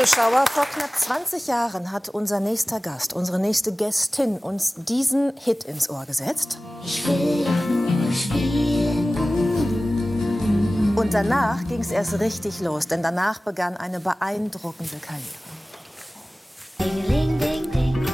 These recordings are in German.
Zuschauer, vor knapp 20 Jahren hat unser nächster Gast, unsere nächste Gästin uns diesen Hit ins Ohr gesetzt. Ich will nur spielen. Und danach ging es erst richtig los, denn danach begann eine beeindruckende Karriere. Dingeling, ding, ding.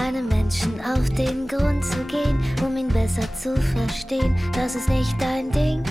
Einem Menschen auf den Grund zu gehen, um ihn besser zu verstehen, das ist nicht dein Ding.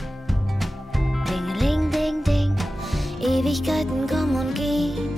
Ewigkeiten kommen und gehen.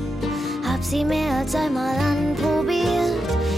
Hab sie mehr als einmal anprobiert.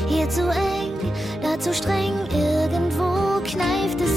Hier zu eng, da zu streng. Irgendwo kneift es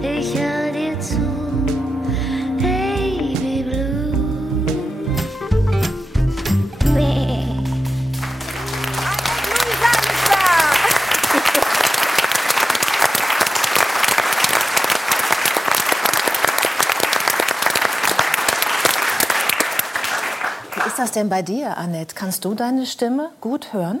das denn bei dir, Annette? Kannst du deine Stimme gut hören?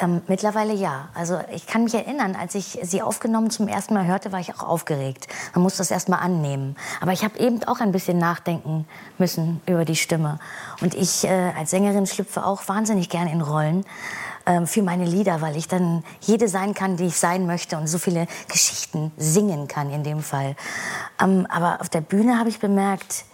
Ähm, mittlerweile ja. Also ich kann mich erinnern, als ich sie aufgenommen zum ersten Mal hörte, war ich auch aufgeregt. Man muss das erst mal annehmen. Aber ich habe eben auch ein bisschen nachdenken müssen über die Stimme. Und ich äh, als Sängerin schlüpfe auch wahnsinnig gerne in Rollen ähm, für meine Lieder, weil ich dann jede sein kann, die ich sein möchte und so viele Geschichten singen kann in dem Fall. Ähm, aber auf der Bühne habe ich bemerkt,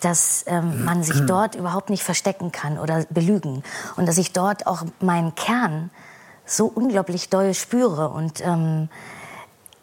dass ähm, man sich dort überhaupt nicht verstecken kann oder belügen. Und dass ich dort auch meinen Kern so unglaublich doll spüre. Und ähm,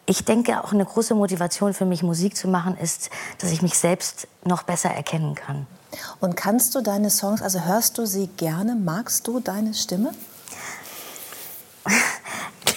ich denke, auch eine große Motivation für mich, Musik zu machen, ist, dass ich mich selbst noch besser erkennen kann. Und kannst du deine Songs, also hörst du sie gerne? Magst du deine Stimme?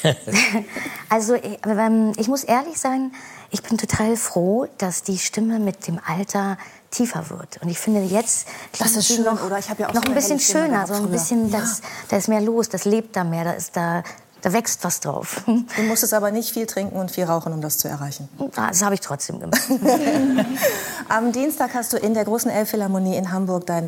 Also ich, ähm, ich muss ehrlich sein, ich bin total froh, dass die Stimme mit dem Alter tiefer wird. Und ich finde jetzt Das ist schön, noch, oder? Ich habe ja auch noch so ein bisschen schöner, so ein bisschen, Ja. das, da ist mehr los, das lebt da mehr, da ist da, da wächst was drauf. Du musstest aber nicht viel trinken und viel rauchen, um das zu erreichen. Das habe ich trotzdem gemacht. Am Dienstag hast du in der großen Elbphilharmonie in Hamburg dein,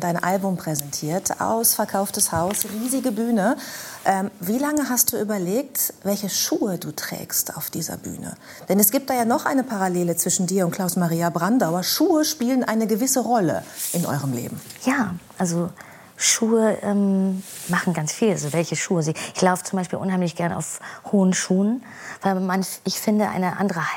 dein Album präsentiert. Ausverkauftes Haus, riesige Bühne. Ähm, wie lange hast du überlegt, welche Schuhe du trägst auf dieser Bühne? Denn es gibt da ja noch eine Parallele zwischen dir und Klaus-Maria Brandauer. Schuhe spielen eine gewisse Rolle in eurem Leben. Ja, also Schuhe ähm, machen ganz viel. Also welche Schuhe sie. Ich laufe zum Beispiel unheimlich gern auf hohen Schuhen, weil man, ich finde, eine andere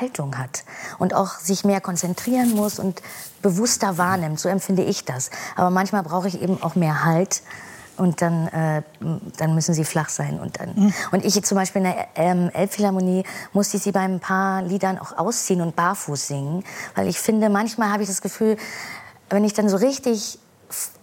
Haltung hat und auch sich mehr konzentrieren muss und bewusster wahrnimmt. So empfinde ich das. Aber manchmal brauche ich eben auch mehr Halt. Und dann, äh, dann müssen sie flach sein. Und, dann, und ich zum Beispiel in der ähm, Elbphilharmonie musste ich sie bei ein paar Liedern auch ausziehen und barfuß singen. Weil ich finde, manchmal habe ich das Gefühl, wenn ich dann so richtig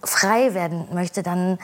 frei werden möchte, dann,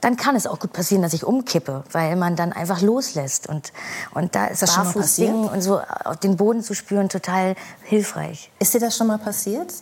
dann kann es auch gut passieren, dass ich umkippe, weil man dann einfach loslässt. Und, und da ist das barfuß singen und so auf den Boden zu spüren total hilfreich. Ist dir das schon mal passiert?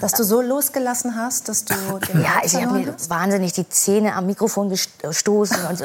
Dass du so losgelassen hast, dass du den Ja, ich habe mir hast? wahnsinnig die Zähne am Mikrofon gestoßen. Und so.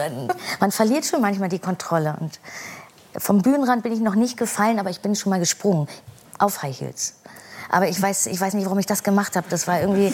Man verliert schon manchmal die Kontrolle. Und vom Bühnenrand bin ich noch nicht gefallen, aber ich bin schon mal gesprungen. Auf High Heels. Aber ich weiß, ich weiß nicht, warum ich das gemacht habe. Das war irgendwie,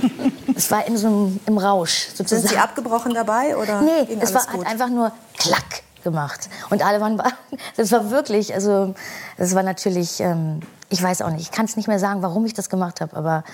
es war in so einem, im Rausch sozusagen. Sind sie abgebrochen dabei oder Nee, es war, gut? einfach nur klack gemacht. Und alle waren, das war wirklich, also, das war natürlich, ähm, ich weiß auch nicht, ich kann es nicht mehr sagen, warum ich das gemacht habe, aber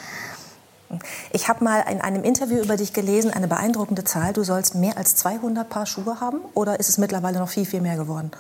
Ich habe mal in einem Interview über dich gelesen, eine beeindruckende Zahl. Du sollst mehr als 200 Paar Schuhe haben oder ist es mittlerweile noch viel, viel mehr geworden?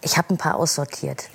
Ich habe ein paar aussortiert.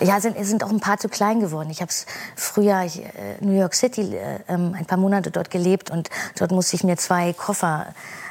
ja, sind, sind auch ein paar zu klein geworden. Ich habe früher ich, äh, New York City äh, ähm, ein paar Monate dort gelebt und dort musste ich mir zwei Koffer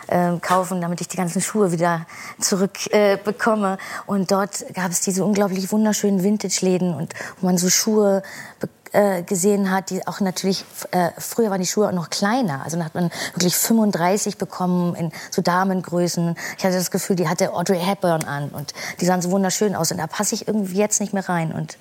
äh, kaufen, damit ich die ganzen Schuhe wieder zurückbekomme. Äh, und dort gab es diese unglaublich wunderschönen Vintage-Läden und wo man so Schuhe be- äh, gesehen hat, die auch natürlich, äh, früher waren die Schuhe auch noch kleiner. Also dann hat man wirklich 35 bekommen in so Damengrößen. Ich hatte das Gefühl, die hatte Audrey Hepburn an und die sahen so wunderschön aus. Und da passe ich irgendwie jetzt nicht mehr rein. Und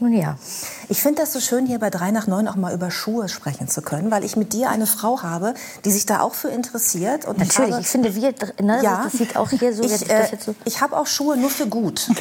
Nun ja. Ich finde das so schön, hier bei 3 nach 9 auch mal über Schuhe sprechen zu können, weil ich mit dir eine Frau habe, die sich da auch für interessiert. Und Natürlich, ich, habe, ich finde, wir, ne, ja, das sieht auch hier so, ich, äh, so ich habe auch Schuhe nur für gut.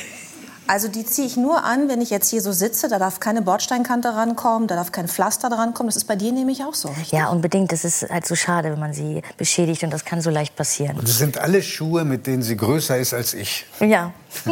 Also die ziehe ich nur an, wenn ich jetzt hier so sitze. Da darf keine Bordsteinkante rankommen, da darf kein Pflaster dran kommen. Das ist bei dir nämlich auch so, richtig? Ja, unbedingt. Das ist halt so schade, wenn man sie beschädigt und das kann so leicht passieren. Und das sind alle Schuhe, mit denen sie größer ist als ich. Ja.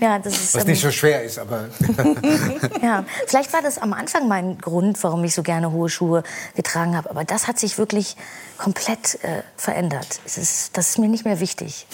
ja, das ist. Was ähm, nicht so schwer ist, aber Ja, vielleicht war das am Anfang mein Grund, warum ich so gerne hohe Schuhe getragen habe. Aber das hat sich wirklich komplett äh, verändert. Es ist, das ist mir nicht mehr wichtig.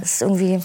Das ist irgendwie.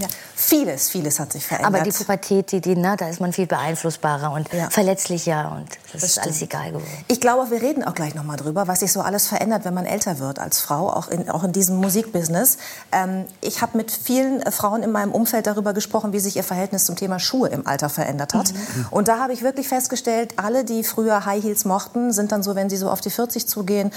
Ja. Vieles, vieles hat sich verändert. Aber die Pubertät, die, die, na, da ist man viel beeinflussbarer und Ja. verletzlicher und das, Das ist alles stimmt. egal geworden. Ich glaube, wir reden auch gleich noch mal drüber, was sich so alles verändert, wenn man älter wird als Frau, auch in, auch in diesem Musikbusiness. Ähm, ich habe mit vielen äh, Frauen in meinem Umfeld darüber gesprochen, wie sich ihr Verhältnis zum Thema Schuhe im Alter verändert hat. Und da habe ich wirklich festgestellt, alle, die früher High Heels mochten, sind dann so, wenn sie so auf die 40 zugehen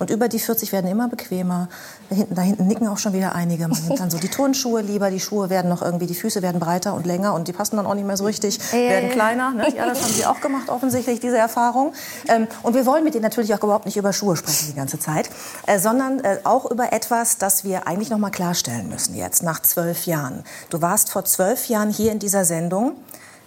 und über die 40 werden immer bequemer. Da hinten, da hinten nicken auch schon wieder einige. Man nimmt dann so die Turnschuhe lieber, die Schuhe werden noch irgendwie, die Füße werden breiter und länger und die passen dann auch nicht mehr so richtig, Ja, ja, werden ja. kleiner. Ne? Ja, das haben sie auch gemacht, offensichtlich, diese Erfahrung. Ähm, und wir wollen mit Ihnen natürlich auch überhaupt nicht über Schuhe sprechen die ganze Zeit, äh, sondern äh, auch über etwas, das wir eigentlich noch mal klarstellen müssen jetzt, nach zwölf Jahren. Du warst vor zwölf Jahren hier in dieser Sendung.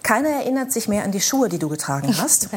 Keiner erinnert sich mehr an die Schuhe, die du getragen hast.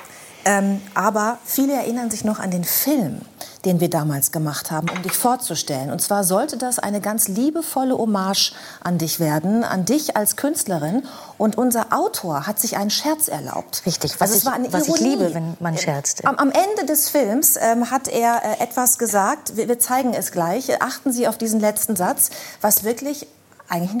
Ähm, aber viele erinnern sich noch an den Film, den wir damals gemacht haben, um dich vorzustellen. Und zwar sollte das eine ganz liebevolle Hommage an dich werden, an dich als Künstlerin. Und unser Autor hat sich einen Scherz erlaubt. Richtig, was Also es ich- war eine was ich liebe, wenn man scherzt. Am, am Ende des Films ähm, hat er äh, etwas gesagt, wir, wir zeigen es gleich. Achten Sie auf diesen letzten Satz, was wirklich eigentlich ein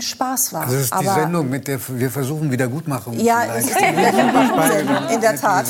Spaß war. das ist die Aber- Sendung, mit der wir versuchen, Wiedergutmachung Ja, zu ist leisten. die Wiedergutmachung, in der Tat.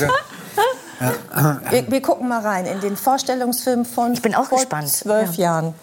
Wir, wir gucken mal rein in den Vorstellungsfilm von Ich bin auch vor gespannt. zwölf Jahren.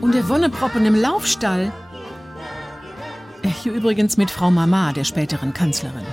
Und der Wonneproppen im Laufstall. Äh, Hier übrigens mit Frau Mama, der späteren Kanzlerin.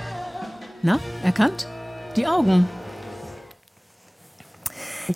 Na, erkannt? Die Augen.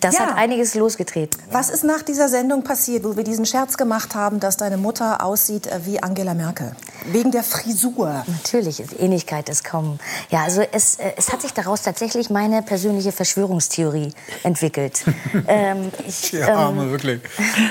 Das Ja. hat einiges losgetreten. Was ist nach dieser Sendung passiert, wo wir diesen Scherz gemacht haben, dass deine Mutter aussieht äh, wie Angela Merkel? Wegen der Frisur. Natürlich, Ähnlichkeit ist kaum. Ja, also es, äh, es hat sich daraus tatsächlich meine persönliche Verschwörungstheorie entwickelt. ähm, ich, Ja, ähm, Arme, wirklich.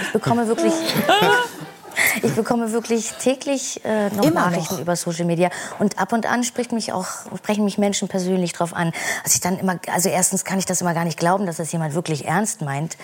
ich bekomme wirklich. Ich bekomme wirklich täglich äh, noch Immer Nachrichten noch? über Social Media und ab und an spricht mich auch sprechen mich Menschen persönlich drauf an. Also ich dann immer, also erstens kann ich das immer gar nicht glauben, dass das jemand wirklich ernst meint.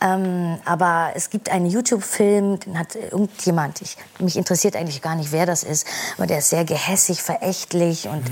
Ähm, aber es gibt einen YouTube-Film, den hat irgendjemand. Ich, mich interessiert eigentlich gar nicht, wer das ist, aber der ist sehr gehässig, verächtlich und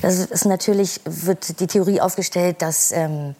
das ist natürlich wird die Theorie aufgestellt, dass ähm,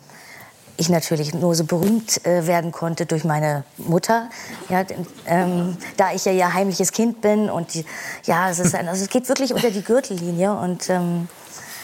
ich natürlich nur so berühmt äh, werden konnte durch meine Mutter, ja, ähm, da ich ja ihr heimliches Kind bin und die, ja, es ist ein, also es geht wirklich unter die Gürtellinie und ähm,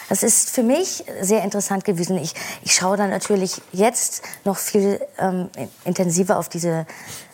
das ist für mich sehr interessant gewesen. Ich, ich schaue dann natürlich jetzt noch viel ähm, intensiver auf diese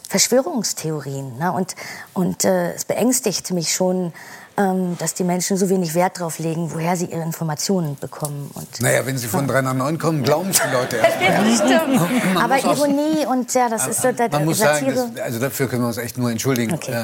Verschwörungstheorien ne? und und äh, es beängstigt mich schon. Ähm, dass die Menschen so wenig Wert darauf legen, woher sie ihre Informationen bekommen. Und Naja, wenn sie von 3 nach 9 kommen, glauben es die Leute erst. Aber Ironie und ja, das ist so der, Man muss Satire. sagen, das, also dafür können wir uns echt nur entschuldigen. Okay. Äh,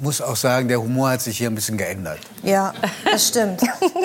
muss auch sagen, der Humor hat sich hier ein bisschen geändert. Ja, das stimmt.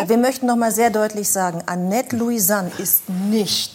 Wir möchten noch mal sehr deutlich sagen, Annette Louisanne ist nicht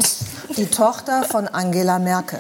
die Tochter von Angela Merkel.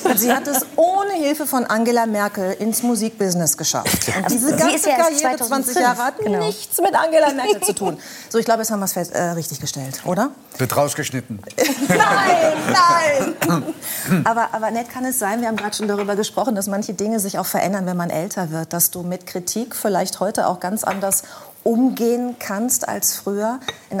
Sie hat es ohne Hilfe von Angela Merkel ins Musikbusiness geschafft. Und diese sie ganze ist ja Karriere, 20 2005, Jahre, hat genau. nichts mit Angela Merkel zu tun. So, ich glaube, jetzt haben wir es äh, richtig gestellt, oder? Wird rausgeschnitten. Nein, nein! aber, aber nett kann es sein, wir haben gerade schon darüber gesprochen, dass manche Dinge sich auch verändern, wenn man älter wird. Dass du mit Kritik vielleicht heute auch ganz anders umgehen kannst als früher. In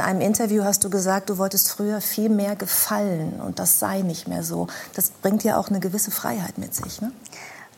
einem Interview hast du gesagt, du wolltest früher viel mehr gefallen und das sei nicht mehr so. Das bringt ja auch eine gewisse Freiheit mit sich. Ne?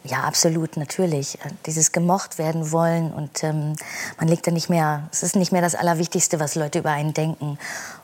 Ja, absolut, natürlich. Äh, Dieses gemocht werden wollen und ähm, man legt da nicht mehr, es ist nicht mehr das Allerwichtigste, was Leute über einen denken.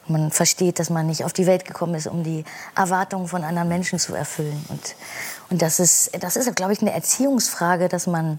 Und man versteht, dass man nicht auf die Welt gekommen ist, um die Erwartungen von anderen Menschen zu erfüllen. Und, und das ist, das ist, glaube ich, eine Erziehungsfrage, dass man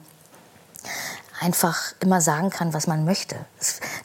einfach immer sagen kann, was man möchte.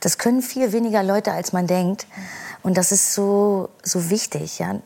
Das, können viel weniger Leute, als man denkt. Und das ist so, so wichtig. Ja?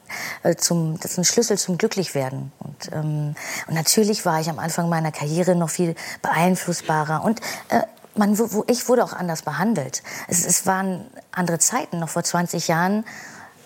Äh, Zum, das ist ein Schlüssel zum Glücklichwerden. Und, ähm, und natürlich war ich am Anfang meiner Karriere noch viel beeinflussbarer. Und äh, man, wo, ich wurde auch anders behandelt. Es, es waren andere Zeiten. Noch vor 20 Jahren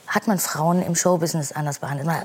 hat man Frauen im Showbusiness anders behandelt. Man,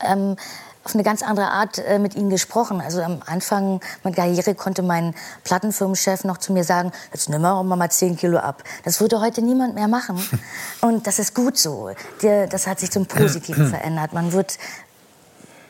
ähm, auf eine ganz andere Art äh, mit ihnen gesprochen. Also am Anfang meiner Karriere konnte mein Plattenfirmenchef noch zu mir sagen, jetzt nimm mal mal 10 Kilo ab. Das würde heute niemand mehr machen. Und das ist gut so. Das hat sich zum Positiven verändert. Man wird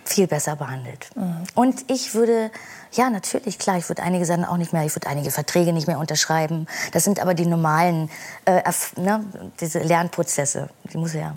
viel besser behandelt. Mhm. Und ich würde, ja natürlich, klar, ich würde einige Sachen auch nicht mehr, ich würde einige Verträge nicht mehr unterschreiben. Das sind aber die normalen, äh, ne, diese Lernprozesse, die muss ja.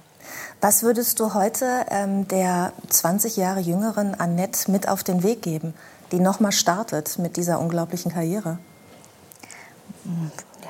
Was würdest du heute ähm, der 20 Jahre jüngeren Annette mit auf den Weg geben, die noch mal startet mit dieser unglaublichen Karriere?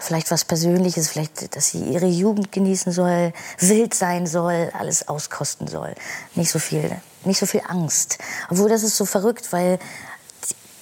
Vielleicht was Persönliches, vielleicht, dass sie ihre Jugend genießen soll, wild sein soll, alles auskosten soll. Nicht so viel, nicht so viel Angst. Obwohl das ist so verrückt, weil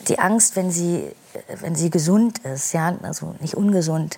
die Angst, wenn sie, wenn sie gesund ist, ja, also nicht ungesund,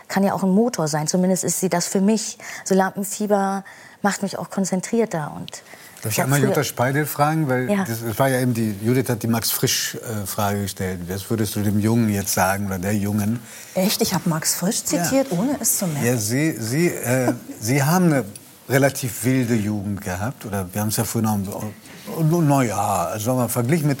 kann ja auch ein Motor sein. Zumindest ist sie das für mich. So Lampenfieber macht mich auch konzentrierter und Darf ich einmal Jutta Speidel fragen? Weil ja. das, das, war ja eben die, Judith hat die Max Frisch-Frage äh, gestellt. Was würdest du dem Jungen jetzt sagen oder der Jungen? Echt? Ich habe Max Frisch zitiert, ja. ohne es zu merken. Ja, Sie, Sie, äh, Sie haben eine relativ wilde Jugend gehabt. Oder wir haben es ja vorhin noch. Naja, also mal verglichen mit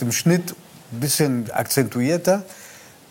dem Schnitt ein bisschen akzentuierter.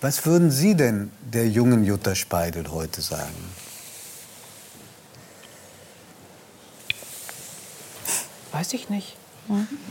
Was würden Sie denn der jungen Jutta Speidel heute sagen? Weiß ich nicht.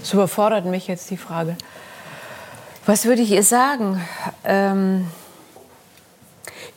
Das überfordert mich jetzt die Frage. Was würde ich ihr sagen? Ähm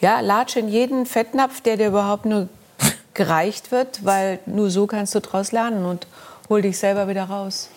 ja, latsch in jeden Fettnapf, der dir überhaupt nur gereicht wird, weil nur so kannst du daraus lernen und hol dich selber wieder raus.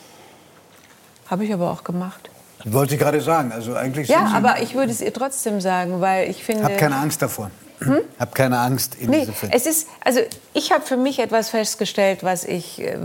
Habe ich aber auch gemacht. Wollte ich gerade sagen. Also eigentlich ja, aber ich würde es ihr trotzdem sagen, weil ich finde. Hab keine Angst davor. Hm? Hab keine Angst in nee, diese Fälle. Es ist, also ich habe für mich etwas festgestellt, was ich äh,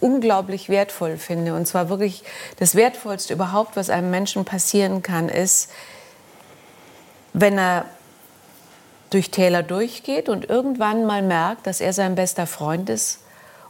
unglaublich wertvoll finde. Und zwar wirklich das Wertvollste überhaupt, was einem Menschen passieren kann, ist, wenn er durch Täler durchgeht und irgendwann mal merkt, dass er sein bester Freund ist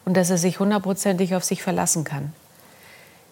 und dass er sich hundertprozentig auf sich verlassen kann.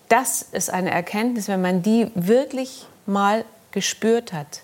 Das ist eine Erkenntnis, wenn man die wirklich mal gespürt hat.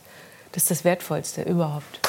Das ist das Wertvollste überhaupt.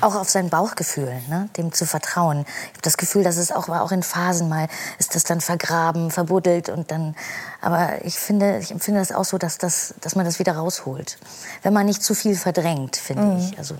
Auch auf sein Bauchgefühl, ne? dem zu vertrauen. Ich habe das Gefühl, dass es auch, auch in Phasen mal ist das dann vergraben, verbuddelt und dann. Aber ich finde, ich empfinde das auch so, dass, das, dass man das wieder rausholt. Wenn man nicht zu viel verdrängt, finde mhm. ich. Also,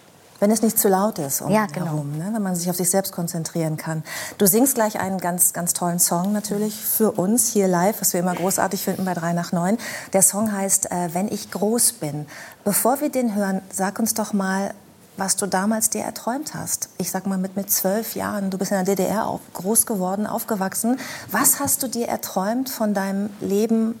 wenn es nicht zu laut ist um ja, genau. herum, ne? wenn man sich auf sich selbst konzentrieren kann. Du singst gleich einen ganz, ganz tollen Song natürlich für uns hier live, was wir immer großartig finden bei 3 nach 9. Der Song heißt äh, Wenn ich groß bin. Bevor wir den hören, sag uns doch mal, was du damals dir erträumt hast. Ich sag mal mit, mit zwölf Jahren, du bist in der DDR auf, groß geworden, aufgewachsen. Was hast du dir erträumt von deinem Leben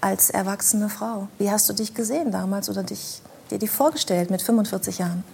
als erwachsene Frau? Wie hast du dich gesehen damals oder dich, dir die vorgestellt mit 45 Jahren?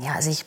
Ja, also ich,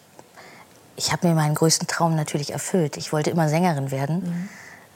ich habe mir meinen größten Traum natürlich erfüllt. Ich wollte immer Sängerin werden. Mhm.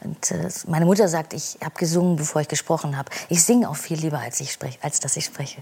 Und äh, meine Mutter sagt, ich habe gesungen, bevor ich gesprochen habe. Ich singe auch viel lieber, als, ich sprech, als dass ich spreche.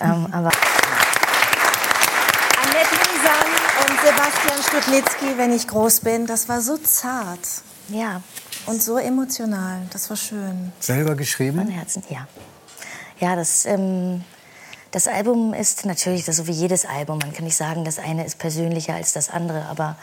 Ähm, aber Annette Lisan und Sebastian Studlitzky, wenn ich groß bin, das war so zart. Ja. Und so emotional. Das war schön. Selber geschrieben? Von Herzen, ja. Ja, das ähm, das Album ist natürlich so wie jedes Album. Man kann nicht sagen, das eine ist persönlicher als das andere, aber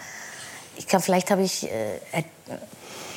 ich glaube, vielleicht habe ich äh,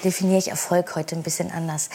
definiere ich Erfolg heute ein bisschen anders.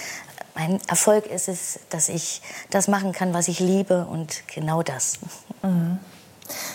Mein Erfolg ist es, dass ich das machen kann, was ich liebe und genau das. Mhm.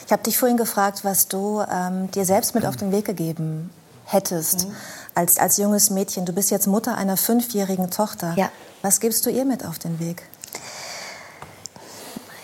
Ich habe dich vorhin gefragt, was du ähm, dir selbst mit auf den Weg gegeben hättest mhm. als, als junges Mädchen. Du bist jetzt Mutter einer fünfjährigen Tochter. Ja. Was gibst du ihr mit auf den Weg?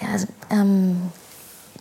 Ja, also, ähm,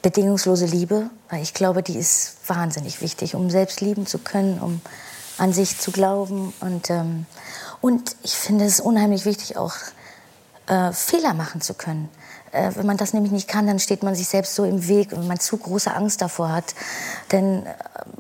bedingungslose Liebe, weil ich glaube, die ist wahnsinnig wichtig, um selbst lieben zu können, um an sich zu glauben. Und, ähm, und ich finde es unheimlich wichtig, auch äh, Fehler machen zu können. Äh, wenn man das nämlich nicht kann, dann steht man sich selbst so im Weg und man zu große Angst davor hat. Denn äh,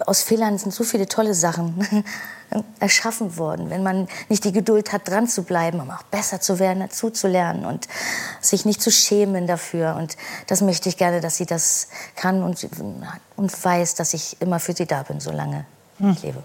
aus Fehlern sind so viele tolle Sachen erschaffen worden. Wenn man nicht die Geduld hat, dran zu bleiben, um auch besser zu werden, dazu zu lernen und sich nicht zu schämen dafür. Und das möchte ich gerne, dass sie das kann und, und weiß, dass ich immer für sie da bin, solange ich lebe.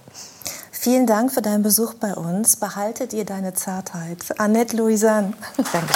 Vielen Dank für deinen Besuch bei uns. Behaltet ihr deine Zartheit. Annette Louisanne. Danke.